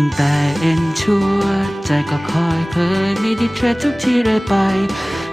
ตั้งแต่เอ็นชัวใจก็คอยเผยไม่ด้เทรดทุกที่เลยไป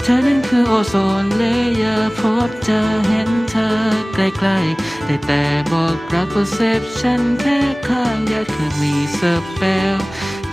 เธอนั้นคือโอโซนเลเยอร์พบเจอเห็นเธอใกล้ๆแต่แต่บอกรัก perception แค่ข้างเดียวคือมีสเปล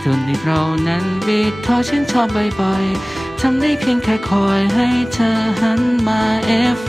จนที่เรานั้นบีททอฉันชอบบ่อยๆ ทำได้เพียงแค่คอยให้เธอหันมาเอฟเฟ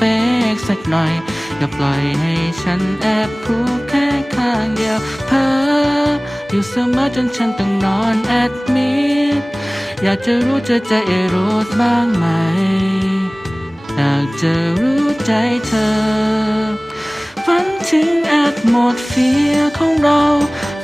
กสักหน่อย อย่าปล่อยให้ฉันแอบพูดแค่ข้างเดียวเพ้อ อยู่เสมอจนฉันต้องนอนแอดมิดอยากจะรู้เธอจเอโรสบ้างไหมอยากจะรู้ใจเธอฝันถึงแอดโมดเฟียของเรา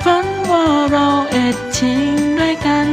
ฝันว่าเราเอ็ดจริงด้วยกัน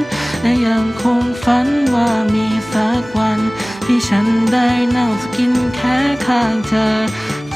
และยังคงฝันว่ามีสักวัน ที่ฉันได้นั่งสกินแค่ข้างเธอ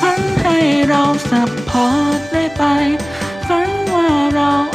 ฝันให้เราสับพอร์ตได้ไป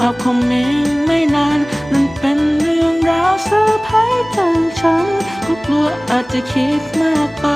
าพคอมเมนต์ไม่นานนั่นเป็นเรื่องราวเซอร์ไพรส์จังฉันก็กลัวอาจจะคิดมากไป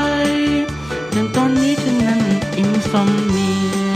อย่างตอนนี้ฉันนั้นอินซอมเนีย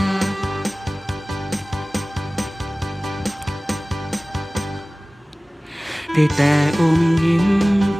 ได้แต่อมยิ้ม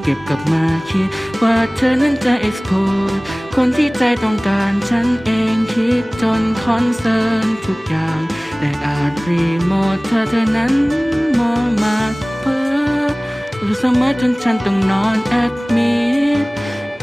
เก็บกลับมาคิด ว่าเธอนั้นจะ expose คนที่ใจต้องการฉันเองคิดจนคอนเซิร์นทุกอย่าง แต่อาจรีโมทเธอเธอนั้นมองมาเพ้ออยู่เสมอจนฉันต้องนอนแอดมิด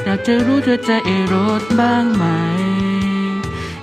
อยากจะรู้เธอจะเอโรสบ้างไหม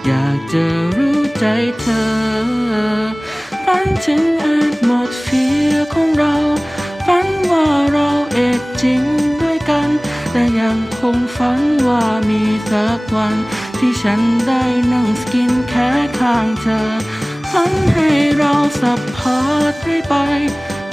อยากจะรู้ใจเธอฝันถึงอาจหมดเฟียของเราฝันว่าเราเอ็ดจริงด้วยกัน แต่ยังคงฝันว่ามีสักวัน ที่ฉันได้นั่งสกินแค่ข้างเธอ ฝันให้เราสับพอร์ตได้ไป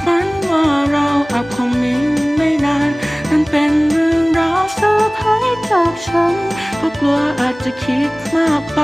ฝันว่าเราอับคอมเมนต์ไม่นานนั่นเป็นเรื่องราวเซอร์ไพรส์จากฉันก็กลัวอาจจะคิดมากไป